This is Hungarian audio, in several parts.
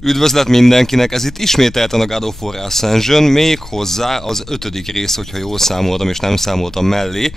Üdvözlet mindenkinek, ez itt ismételten a God of War Ascension, még hozzá az ötödik rész, hogyha jól számoltam és nem számoltam mellé.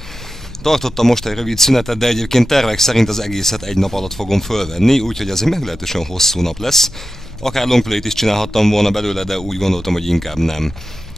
Tartottam most egy rövid szünetet, de egyébként tervek szerint az egészet egy nap alatt fogom fölvenni, úgyhogy ez egy meglehetősen hosszú nap lesz. Akár longplay is csinálhattam volna belőle, de úgy gondoltam, hogy inkább nem.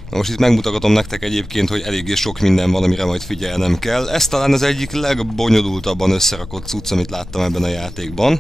Na most itt megmutathatom nektek egyébként, hogy eléggé sok minden van, amire majd figyelnem kell. Ez talán az egyik legbonyolultabban összerakott cucc, amit láttam ebben a játékban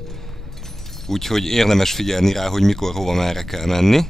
úgyhogy érdemes figyelni rá, hogy mikor hova merre kell menni.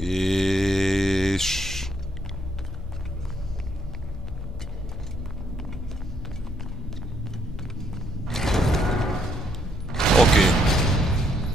És... Oké. Okay.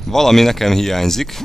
Valami nekem hiányzik.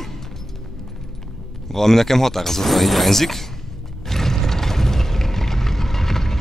Valami nekem határozottan hiányzik.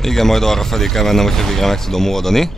Igen, majd arra felé kell mennem, hogyha végre meg tudom oldani.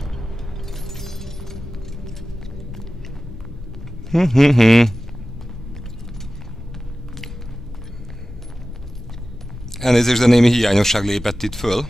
Elnézést, de némi hiányosság lépett itt föl.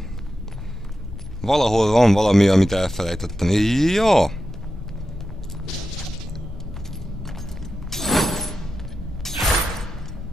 Valahol van valami, amit elfelejtettem. Ja!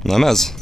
Nem ez?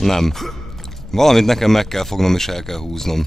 Nem. Valamit nekem meg kell fognom és el kell húznom.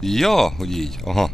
Ja, hogy így. Aha.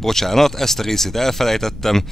Bocsánat, ezt a részét elfelejtettem.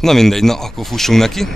Na mindegy, na akkor fussunk neki.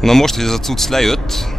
Na most, hogy ez a cucc lejött,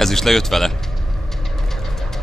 ez is lejött vele.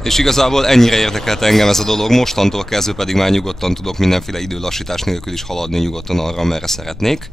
És igazából ennyire érdekelt engem ez a dolog, mostantól kezdve pedig már nyugodtan tudok mindenféle időlassítás nélkül is haladni nyugodtan arra, merre szeretnék.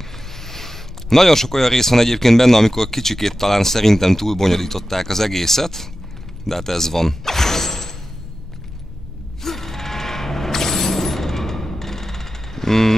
Nagyon sok olyan rész van egyébként benne, amikor kicsikét talán szerintem túlbonyolították az egészet, de hát ez van.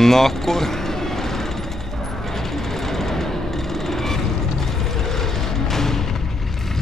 Na akkor...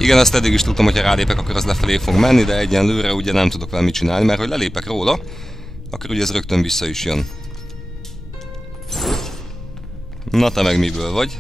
Igen, ezt eddig is tudtam, hogy ha rálépek, akkor az lefelé fog menni, de egyenlőre ugye nem tudok vele mit csinálni, mert hogy lelépek róla, akkor ugye ez rögtön vissza is jön. Na te meg miből vagy?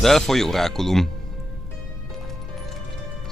Delfoly orákulum.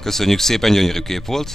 Köszönjük szépen, gyönyörű kép volt.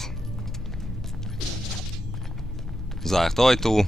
Zárt ajtó.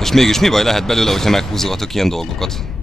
És mégis mi baj lehet belőle, hogyha meghúzogatok ilyen dolgokat?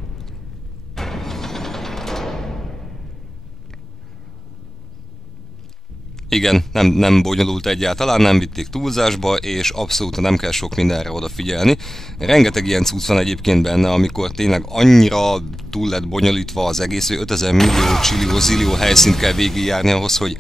Igen, nem, nem bonyolult egyáltalán, nem vitték túlzásba, és abszolút nem kell sok mindenre odafigyelni. Rengeteg ilyen cucc van egyébként benne, amikor tényleg annyira túl lett bonyolítva az egész, hogy 5000 millió, csillió, zillió helyszínt kell végigjárni ahhoz, hogy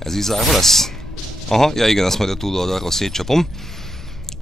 ez így zárva lesz. Aha, ja igen, azt majd a túloldalról szétcsapom.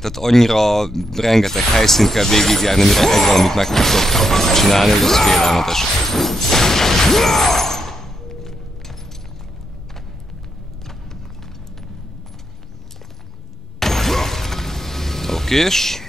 Tehát annyira rengeteg helyszínt kell végigjárni, mire egy valamit meg tudok csinálni, hogy az félelmetes. Okés.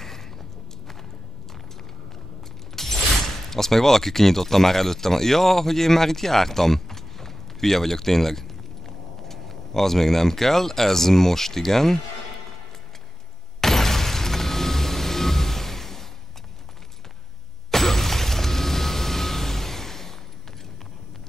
Azt meg valaki kinyitotta már előttem. Ja, hogy én már itt jártam. Hülye vagyok tényleg. Az még nem kell. Ez most igen.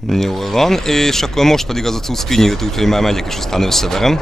Jól van, és akkor most pedig az a cucc kinyílt, úgyhogy már megyek és aztán összeverem.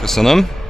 Köszönöm.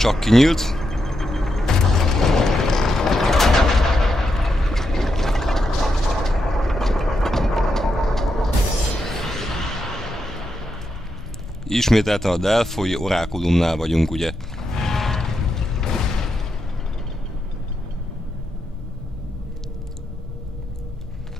Csak kinyílt. Ismételten a Delfoi orákulumnál vagyunk, ugye?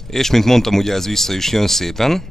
És mint mondtam, ugye ez vissza is jön szépen.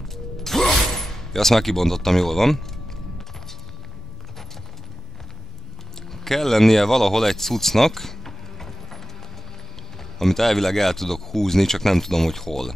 Ja, azt már kibontottam, jól van. Kell lennie valahol egy cuccnak. Amit elvileg el tudok húzni, csak nem tudom, hogy hol.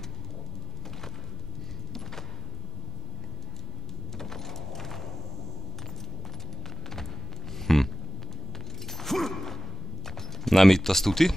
Hm. Nem itt azt tuti.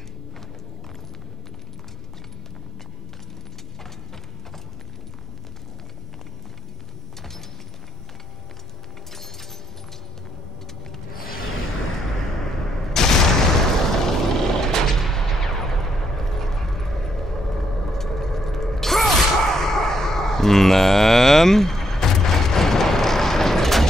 Nem.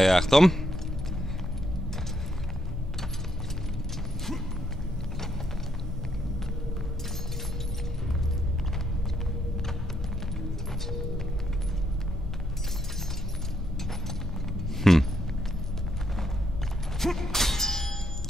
Már jártam.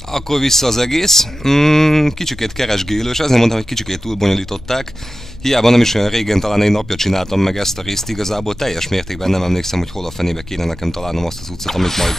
Akkor vissza az egész. Mm, kicsikét keresgélős, ezért mondtam, hogy kicsikét túlbonyolították. Hiába nem is olyan régen, talán egy napja csináltam meg ezt a részt, igazából teljes mértékben nem emlékszem, hogy hol a fenébe kéne nekem találnom azt az utcát, amit majd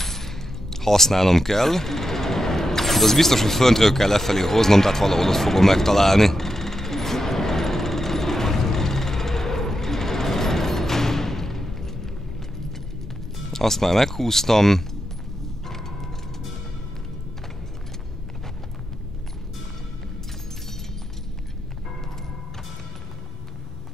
használnom kell. De az biztos, hogy föntről kell lefelé hoznom, tehát valahol ott fogom megtalálni. Azt már meghúztam.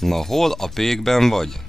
Na, hol a pékben vagy?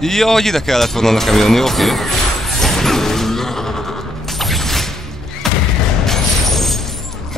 ja, hogy ide kellett volna nekem jönni, oké. Okay.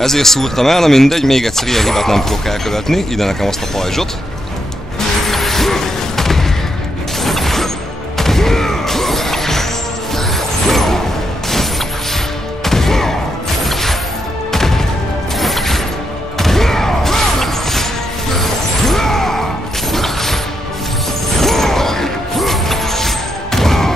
Ezért szúrtam el, na mindegy, még egyszer ilyen hibát nem fogok elkövetni. Ide nekem azt a pajzsot.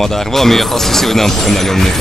Madár. Valamiért azt hiszi, hogy nem fogom lenyomni.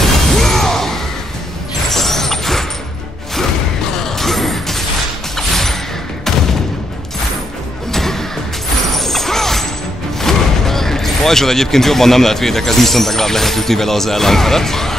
Pajzsal egyébként jobban nem lehet védekezni, viszont legalább lehet ütni vele az ellenfelet.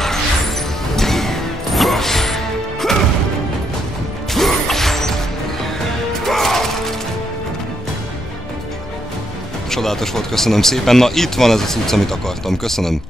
Csodálatos volt, köszönöm szépen. Na, itt van ez a cucc, amit akartam. Köszönöm.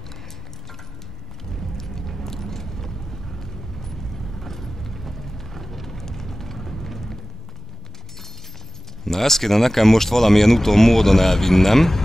Na, ezt kéne nekem most valamilyen úton, módon elvinnem.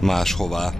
Máshová.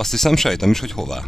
Azt hiszem sejtem is, hogy hová.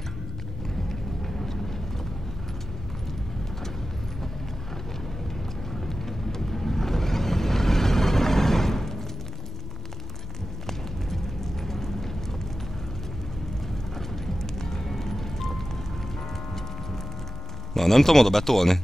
Na, nem tudom oda betolni.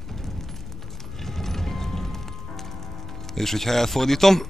És hogyha elfordítom,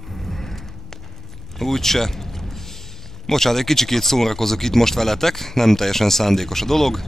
úgyse. Bocsánat, egy kicsikét szórakozok itt most veletek, nem teljesen szándékos a dolog.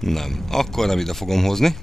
Nem, akkor nem ide fogom hozni.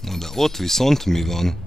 Na de ott viszont mi van?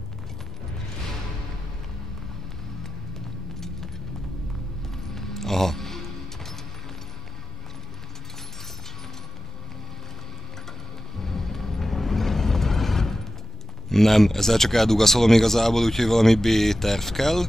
Nem, ezzel csak eldugaszolom igazából, úgyhogy valami B-terv kell.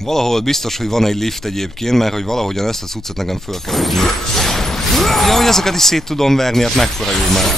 Valahol biztos, hogy van egy lift egyébként, mert hogy valahogyan ezt a cuccot nekem föl kell vinni. Ja, hogy ezeket is szét tudom verni, hát mekkora jó már.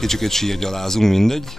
Kicsikét sírgyalázunk, mindegy.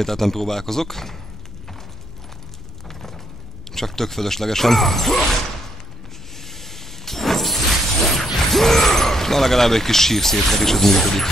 Ismételten próbálkozok. Csak tök fölöslegesen. Na legalább egy kis sír szétred és ez működik.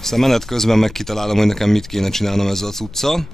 Aztán menet közben meg kitalálom, hogy nekem mit kéne csinálnom ezzel a cuccal.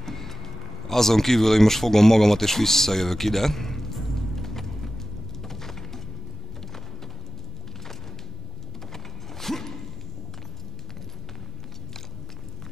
Azon kívül, hogy most fogom magamat és visszajövök ide.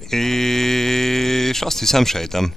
És azt hiszem sejtem.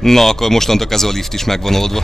Na, akkor mostantól ez a lift is megvan oldva.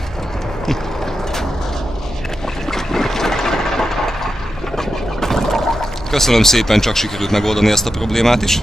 Köszönöm szépen, csak sikerült megoldani ezt a problémát is.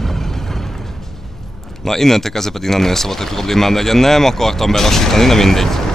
Na, innentől kezdve pedig nem nagyon szabad, hogy problémám legyen. Nem akartam belassítani, nem mindegy.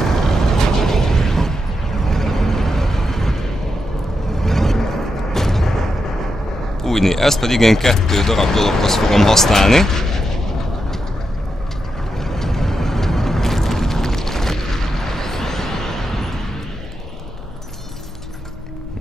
Úgyni, ezt pedig én kettő darab dologhoz fogom használni.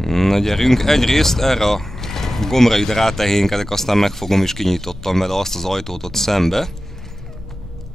Na gyerünk, egyrészt erre a gombra ide rátehénkedek, aztán megfogom és kinyitottam vele azt az ajtót ott szembe.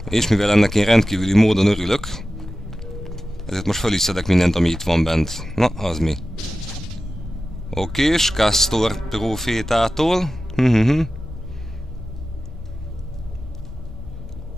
És mivel ennek én rendkívüli módon örülök, ezért most fel is szedek mindent, ami itt van bent. Na, az mi? Oké, és Castor profétától. Mhm.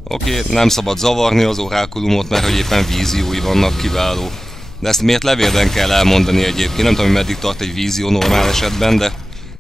Oké, nem szabad zavarni az orákulumot, mert hogy éppen víziói vannak kiváló. De ezt miért levélben kell elmondani egyébként? Nem tudom, hogy meddig tart egy vízió normál esetben, de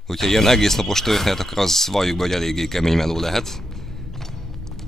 hogyha ilyen egész napos történet, akkor az valljuk be, hogy eléggé kemény meló lehet.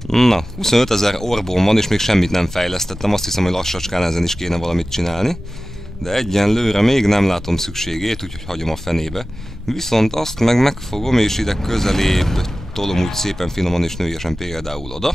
Na, 25 ezer orbon van, és még semmit nem fejlesztettem. Azt hiszem, hogy lassacskán ezen is kéne valamit csinálni. De egyenlőre még nem látom szükségét, úgyhogy hagyom a fenébe. Viszont azt meg megfogom, és ide közelébb tolom úgy szépen finoman és nőjesen például oda.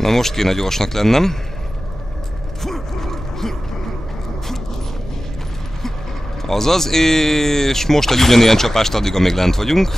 Na most kéne gyorsnak lennem. Azaz, és most egy ugyanilyen csapást addig, amíg lent vagyunk.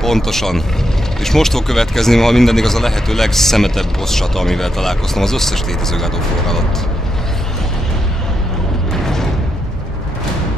Pontosan. És most fog következni, ha minden igaz, a lehető legszemetebb boss csata, amivel találkoztam az összes létező God alatt.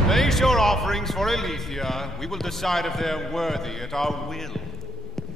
Place your offerings for Aletheia. We will decide if they're worthy at our will.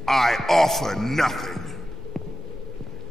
I offer nothing.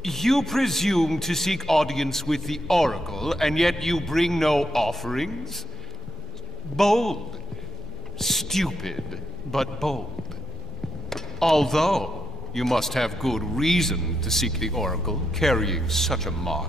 You presume to seek audience with the Oracle, and yet you bring no offerings? Bold. Stupid, but bold. Although, you must have good reason to seek the Oracle, carrying such a mark.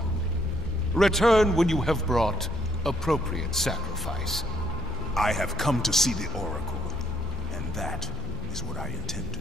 Return when you have brought appropriate sacrifice. I have come to see the Oracle, and that is what I intend.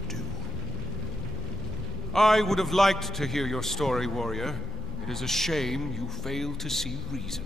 I would have liked to hear your story, warrior. It is a shame you fail to see reason.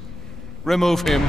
Remove him.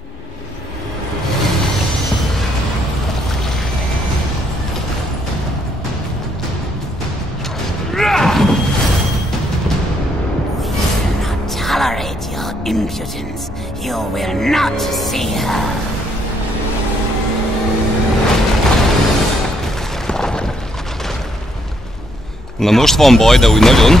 Most van baj, de úgy nagyon.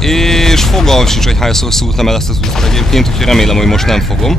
És fogalmam sincs, hogy hányszor szúrtam el ezt az útot egyébként, úgyhogy remélem, hogy most nem fogom.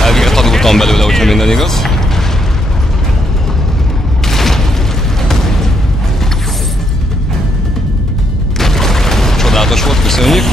Elvégre tanultam belőle, hogyha minden igaz. Csodálatos volt, köszönjük.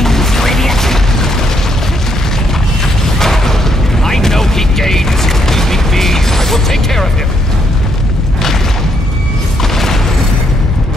I know he gains.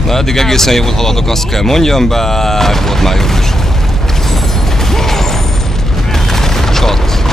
Na, eddig egészen jól haladok, azt kell mondjam, bár volt már jobb is. Csat.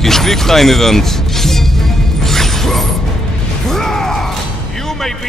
Kis quick time event.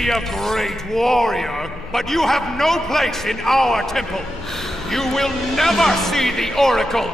Be a great warrior, but you have no place in our temple. You will never see the Oracle.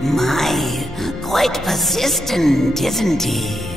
My, quite persistent, isn't he?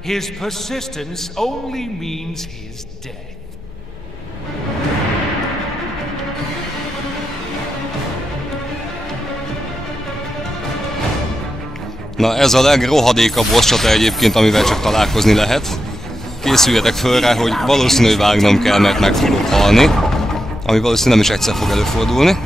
His persistence only means his death. Na ez a legrohadékabb boss csata egyébként, amivel csak találkozni lehet. Készüljetek föl rá, hogy valószínű, hogy vágnom kell, mert meg fogok halni. Ami valószínű nem is egyszer fog előfordulni.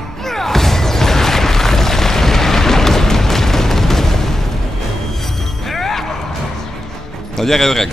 Na gyere öreg!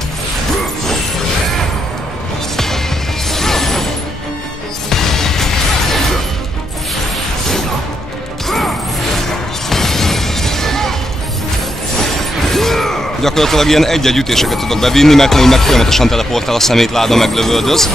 Gyakorlatilag ilyen egy-egy ütéseket tudok bevinni, mert úgy meg folyamatosan teleportál a szemétláda, meg lövöldöz.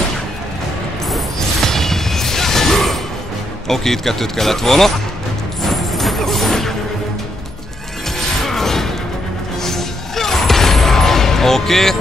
Oké, itt kettőt kellett volna. Oké.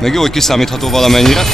Még jó, hogy kiszámítható valamennyire.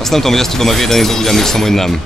Azt nem tudom, hogy ezt tudom-e védeni, de úgy emlékszem, hogy nem.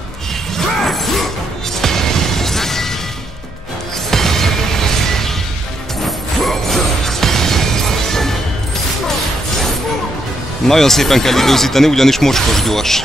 Nagyon szépen kell időzíteni, ugyanis mocskos gyors.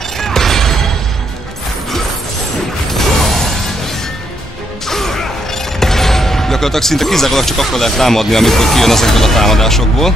Gyakorlatilag szinte kizárólag csak akkor lehet támadni, amikor kijön ezekből a támadásokból.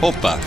Hoppá!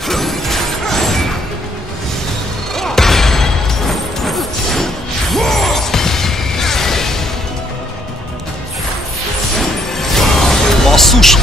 Basszus!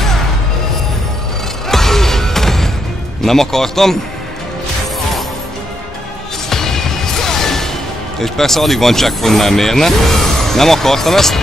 Nem akartam. És persze alig van checkpoint, nem mérne. Nem akartam ezt.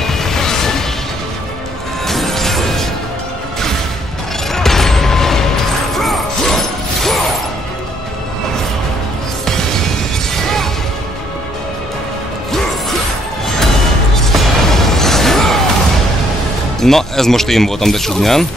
Na, ez most én voltam, de csúnyán.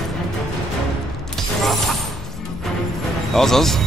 Azaz.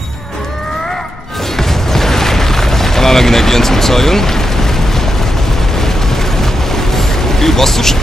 Talán megint egy ilyen cuccal jön. Hű, basszus.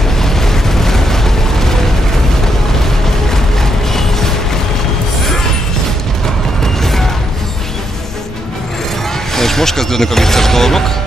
Na és most kezdődnek a vicces dolgok.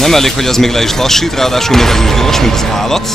Nem elég, hogy ez még le is lassít, ráadásul még ez is gyors, mint az állat.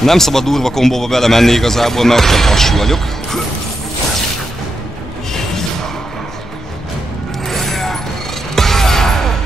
Nem szabad durva kombóba belemenni igazából, mert csak lassú vagyok.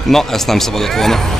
Na, ezt nem szabadott volna.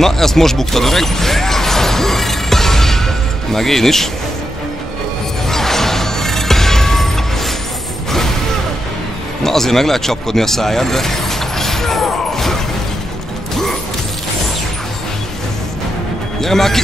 Na, ezt most buktad öreg. Meg én is. Na, azért meg lehet csapkodni a száját, de... Gyere már ki!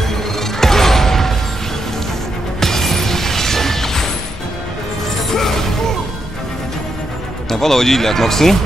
Na, valahogy így lehet maximum.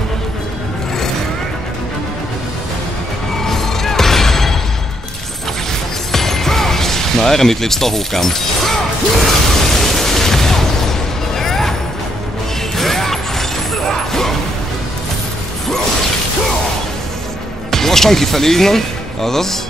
Na, erre mit lépsz, tahókám? Gyorsan kifelé innen, azaz.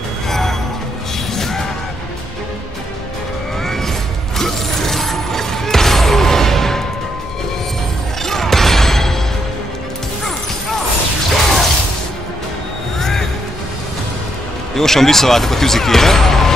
Gyorsan visszaváltok a tüzikére.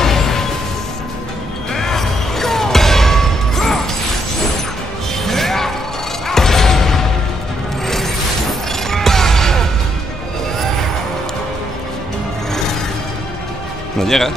Na gyere!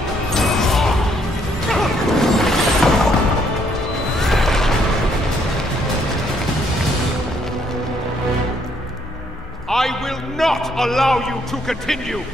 I will not allow you to continue.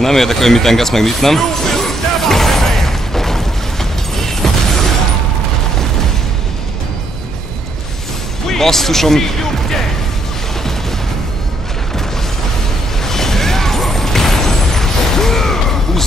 Nem érdekel, hogy mit engedsz meg, mit nem. Basszusom.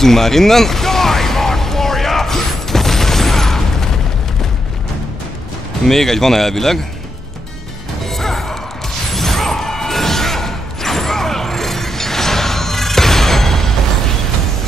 Húzzunk már innen! Még egy van elvileg.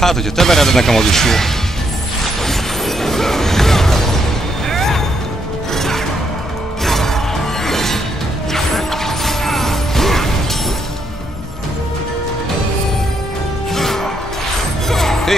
Hát, hogyha te vered, nekem az is jó.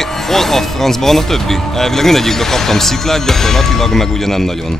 Hol a francban van a többi? Elvileg mindegyikből kaptam sziklát, gyakorlatilag meg ugye nem nagyon.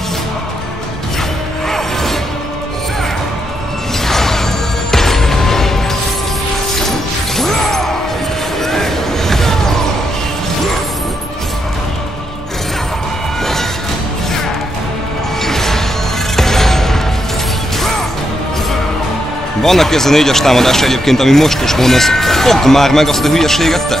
Vannak ez a négyes támadás egyébként, ami mostos mónusz. Fogd már meg azt a hülyeséget, te!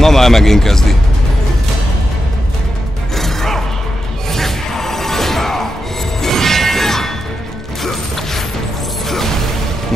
Na már megint kezdi.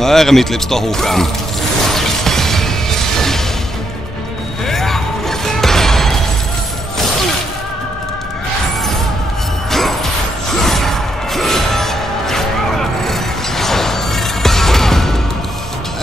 Na erre mit lépsz, tahókám?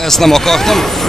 Ezt nem akartam.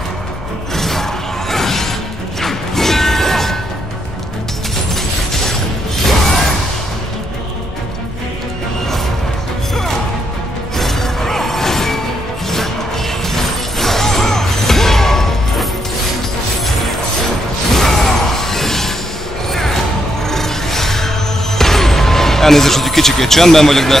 Elnézést, hogy kicsikét csendben vagyok, de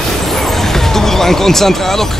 durván koncentrálok.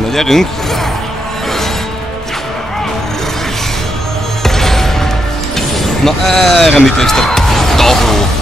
Na gyerünk! Na erre mit te tahó?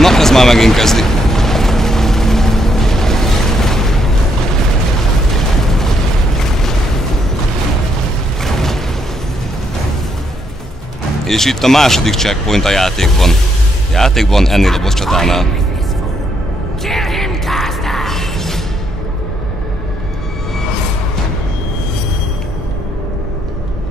Na, ez már megint kezdi. És itt a második checkpoint a játékban. Játékban ennél a boss csatánál.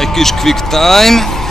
Egy kis quick time.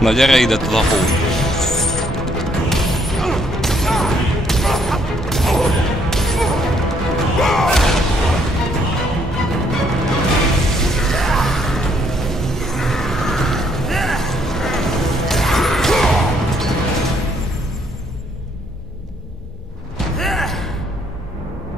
Na gyere ide, tahó.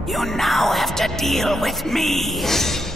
You now have to deal with me.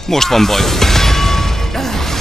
Most van baj.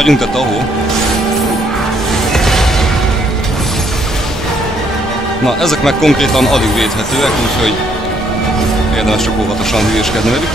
Te tahó. Na, ezek meg konkrétan alig védhetőek, úgyhogy érdemes csak óvatosan hülyéskedni velük.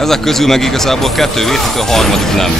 Ezek közül meg igazából kettő védhető, a harmadik nem.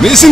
Mész!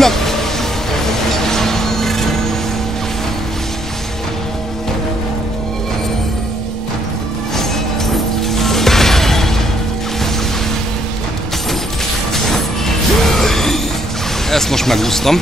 Most megúsztam.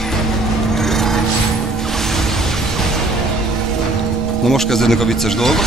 Na most kezdődnek a vicces dolgok.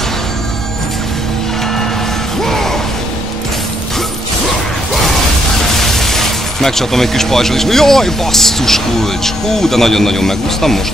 Megcsatom egy kis pajzsot is. Jaj, basszus kulcs! Hú, de nagyon-nagyon megúsztam most.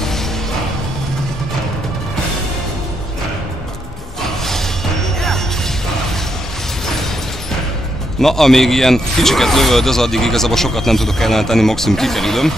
Na, amíg ilyen kicsiket lövöldöz, addig igazából sokat nem tudok ellene tenni, maximum kikerülöm.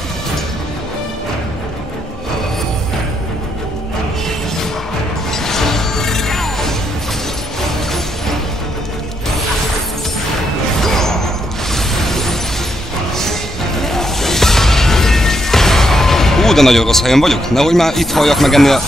Hú, de nagyon rossz helyen vagyok. Nehogy már itt halljak meg ennél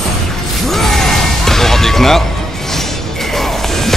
rohadéknál.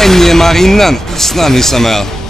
Ennyien már innen? Ezt nem hiszem el.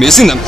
Mész innen?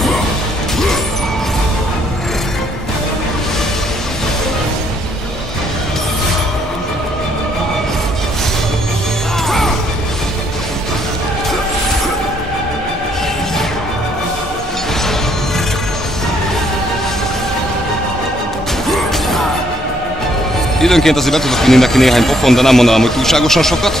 Időnként azért be tudok vinni neki néhány pofon, de nem mondanám, hogy túlságosan sokat.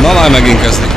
Na már megint kezdik.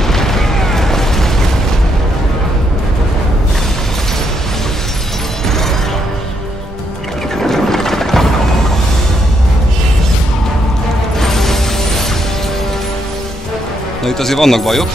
Na itt azért vannak bajok.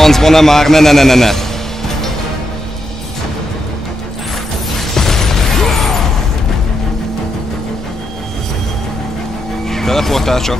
Francba, ne már, ne, ne, ne, ne, ne. Teleportál csak.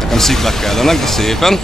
Nekem sziklák kellenek, de szépen.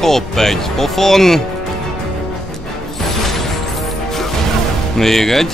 Hopp, egy pofon. Még egy.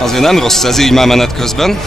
Azért nem rossz ez így már menet közben.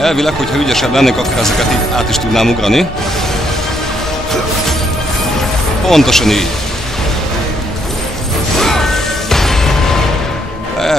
Elvileg, hogyha ügyesebb lennék, akkor ezeket így át is tudnám ugrani. Pontosan így.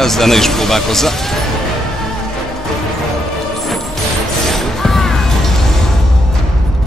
Ezzel ne is próbálkozzá.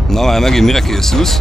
Na már megint mire készülsz?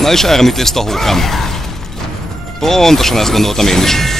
Na és erre mit a hókám? Pontosan ezt gondoltam én is.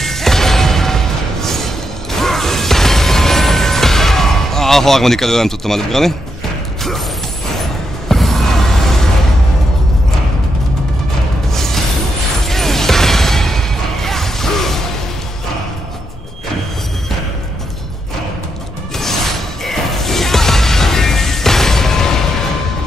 A harmadik elő nem tudtam elugrani.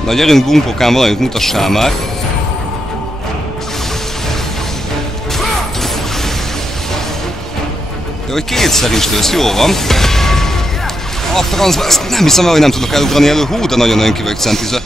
Na gyerünk bunkokán valamit mutassál már. De hogy kétszer is lősz, jó van. A francba, ezt nem hiszem el, hogy nem tudok elugrani elő. Hú, de nagyon-nagyon ki vagyok centizve.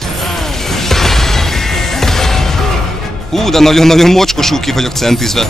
Hú, de nagyon-nagyon mocskosú ki vagyok centizve.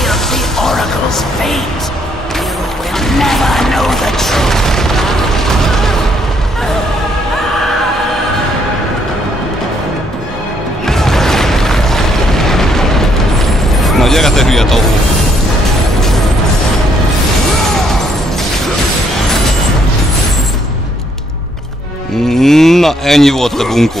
Ennyi volt a bunkó.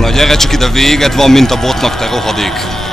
Na gyere csak ide, véged van, mint a botnak, te rohadék!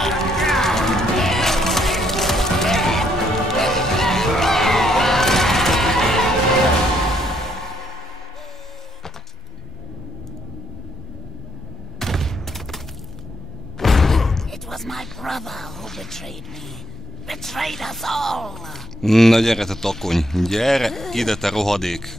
Na gyere te takony, gyere ide te rohadék!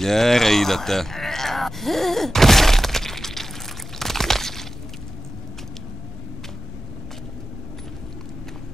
Gyere ide te!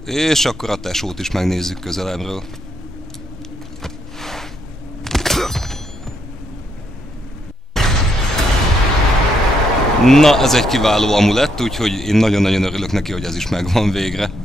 És akkor a tesót is megnézzük közelebbről. Na, ez egy kiváló amulett, úgyhogy én nagyon-nagyon örülök neki, hogy ez is megvan végre.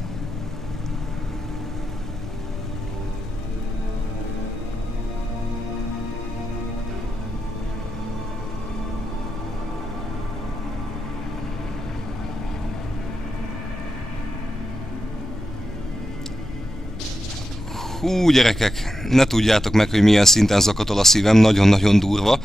Hú, gyerekek, ne tudjátok meg, hogy milyen szinten zakatol a szívem, nagyon-nagyon durva.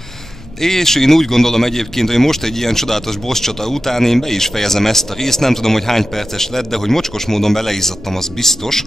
És én úgy gondolom egyébként, hogy most egy ilyen csodálatos boss csata után én be is fejezem ezt a részt, nem tudom, hogy hány perces lett, de hogy mocskos módon beleizzadtam, az biztos.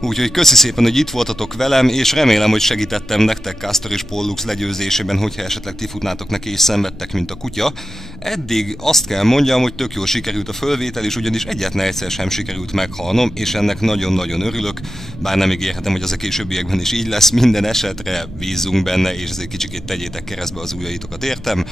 Úgyhogy köszi szépen, hogy itt voltatok velem, és remélem, hogy segítettem nektek Castor és Pollux legyőzésében, hogyha esetleg ti futnátok neki és szenvedtek, mint a kutya. Eddig azt kell mondjam, hogy tök jól sikerült a fölvétel, és ugyanis egyetlen egyszer sem sikerült meghalnom, és ennek nagyon-nagyon örülök, bár nem ígérhetem, hogy az a későbbiekben is így lesz, minden esetre bízunk benne, és ezért kicsikét tegyétek keresztbe az ujjaitokat, értem?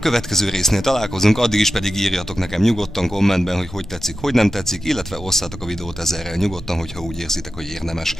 Következő résznél találkozunk, addig is pedig írjatok nekem nyugodtan kommentben, hogy hogy tetszik, hogy nem tetszik, illetve osszátok a videót ezerrel nyugodtan, hogyha úgy érzitek, hogy érdemes.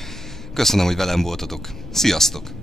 Köszönöm, hogy velem voltatok. Sziasztok!